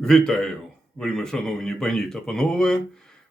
Вітаю, вельми шановні пані та панове.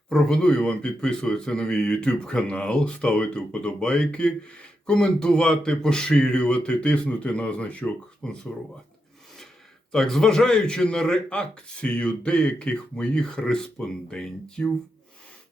Пропоную вам підписуватися на мій YouTube канал, ставити вподобайки, коментувати, поширювати, тиснути на значок спонсорувати. Так, зважаючи на реакцію деяких моїх респондентів,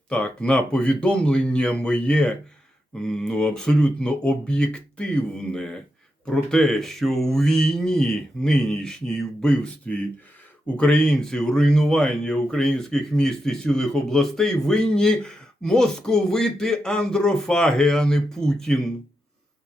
так, на повідомлення моє ну, абсолютно об'єктивне про те, що у війні нинішній вбивстві українців, руйнування українських міст і цілих областей винні московити андрофаги, а не Путін.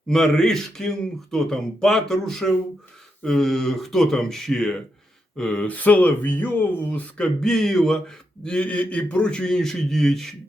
Наришкін, хто там Патрушев, е, хто там ще е, Соловйов, Скабєєва і, і, і прочі інші діячі.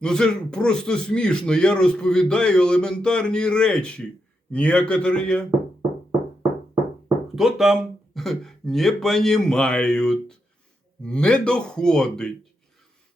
Ну це ж просто смішно. Я розповідаю елементарні речі. Некоторые, хто там, не понимають, не доходить.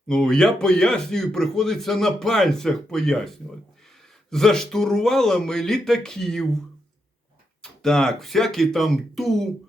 Ну, я пояснюю, приходиться на пальцях пояснювати. За штурвалами літаків. Так, всякі там ту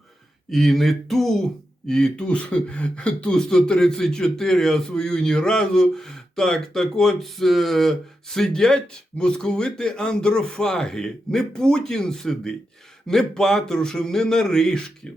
і не ту, і ту, ту 134, а свою ні разу. Так, так от е, сидять московити андрофаги. Не Путін сидить, не Патрушев, не Наришкін.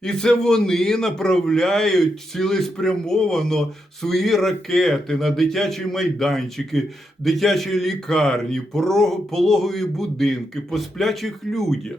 І це вони направляють цілеспрямовано свої ракети на дитячі майданчики, дитячі лікарні, пологові будинки, по сплячих людях.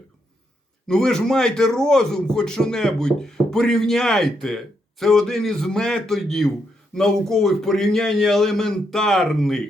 Ну ви ж маєте розум, хоч що-небудь, порівняйте. Це один із методів наукових порівнянь елементарних.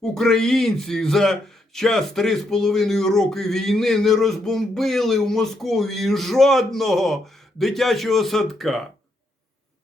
Українці за час 3,5 роки війни не розбомбили в Московії жодного дитячого садка,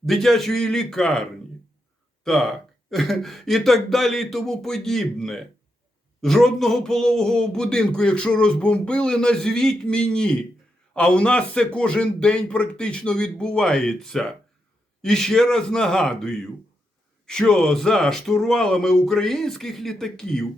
дитячої лікарні. Так. І так далі, і тому подібне. Жодного пологового будинку, якщо розбомбили, назвіть мені. А у нас це кожен день практично відбувається. І ще раз нагадую, що за штурвалами українських літаків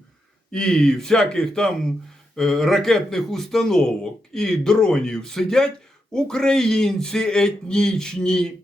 і всяких там е, ракетних установок і дронів сидять українці етнічні.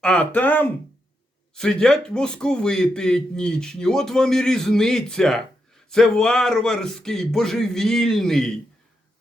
А там сидять московити етнічні. От вам і різниця. Це варварський, божевільний.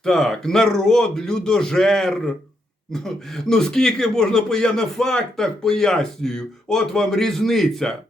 Так, народ, людожер. Ну, ну скільки можна я на фактах пояснюю. От вам різниця.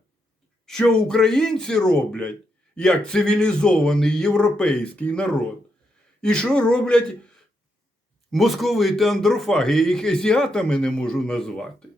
Що українці роблять як цивілізований європейський народ, і що роблять московити андрофаги. Я їх азіатами не можу назвати.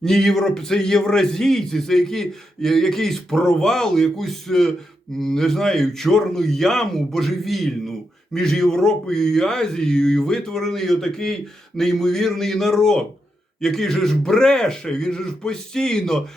Ні, європ... це євразійці, це які... якийсь провал, якусь, е, не знаю, чорну яму божевільну між Європою і Азією, і витворений отакий неймовірний народ, який же ж бреше, він же ж постійно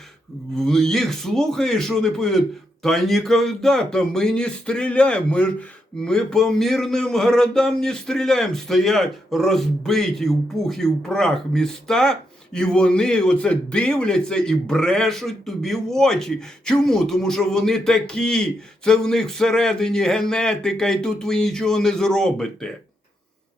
їх слухає, що вони повідомляють. Та та ми не стріляємо, ми, ж- ми по мирним городам не стріляємо. Стоять розбиті в пух і в прах міста, і вони оце дивляться і брешуть тобі в очі. Чому? Тому що вони такі, це в них всередині генетика, і тут ви нічого не зробите.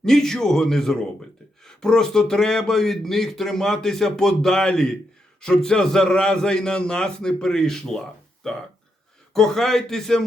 Нічого не зробите. Просто треба від них триматися подалі, щоб ця зараза і на нас не перейшла. Так. Кохайтеся,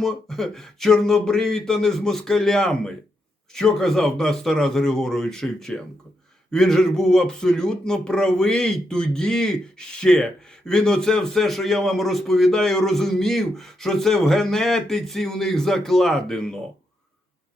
чорнобриві, та не з москалями. Що казав нас Тарас Григорович Шевченко? Він же ж був абсолютно правий тоді ще. Він оце все, що я вам розповідаю, розумів, що це в генетиці в них закладено.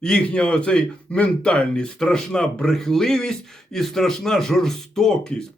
Їхня оцей ментальність, страшна брехливість і страшна жорстокість,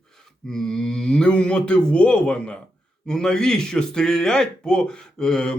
невмотивована. Ну навіщо стрілять по е,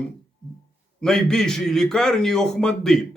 найбільшій лікарні Охмадит?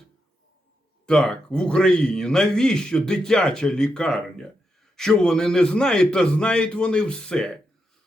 Так, в Україні. Навіщо дитяча лікарня? Що вони не знають, та знають вони все.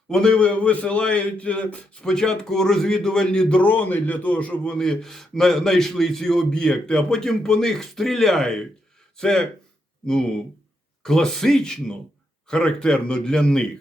Вони висилають е, спочатку розвідувальні дрони для того, щоб вони знайшли ці об'єкти, а потім по них стріляють. Це ну, класично характерно для них.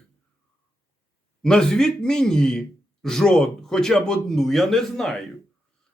Назвіть мені жод, хоча б одну, я не знаю.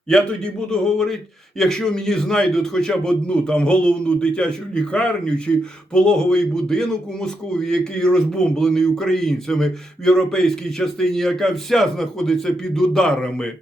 Я тоді буду говорити, якщо мені знайдуть хоча б одну там головну дитячу лікарню чи пологовий будинок у Москві, який розбомблений українцями в європейській частині, яка вся знаходиться під ударами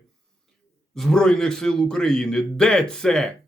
Збройних сил України. Де це?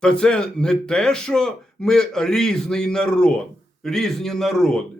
Та це не те, що ми різний народ, різні народи.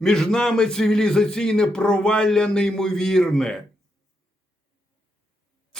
Між нами цивілізаційне провалля неймовірне.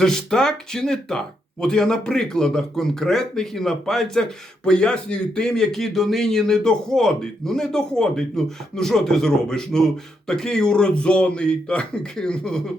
Це ж так чи не так? От я на прикладах конкретних і на пальцях пояснюю тим, які донині не доходить. Ну, не доходить. Ну, ну що ти зробиш? Ну, такий уродзоний, так, ну,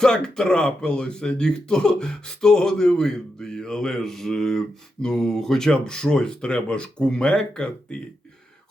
так трапилося, ніхто з того не винний. Але ж, е, ну, хоча б щось треба ж кумекати.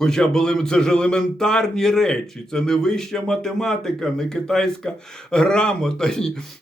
Хоча б елем- це ж елементарні речі, це не вища математика, не китайська грамота,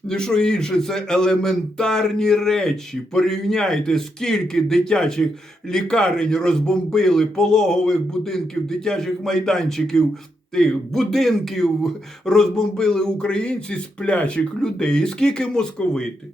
ні, що інше. Це елементарні речі. Порівняйте, скільки дитячих лікарень розбомбили, пологових будинків, дитячих майданчиків, тих будинків розбомбили українці сплячих людей. І скільки московити?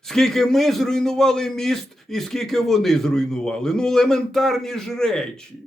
Скільки ми зруйнували міст, і скільки вони зруйнували. Ну, елементарні ж речі.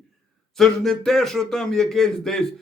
Це ж не те, що там якесь десь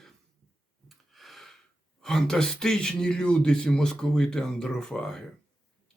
фантастичні люди, ці московити андрофаги.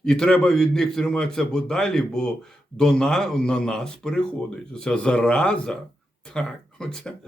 І треба від них триматися бо далі, бо до на, на нас переходить. Оця зараза, так, оця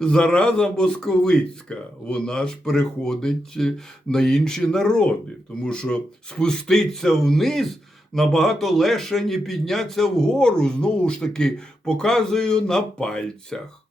зараза московицька, вона ж переходить на інші народи. Тому що спуститися вниз набагато легше, ніж піднятися вгору. Знову ж таки, показую на пальцях.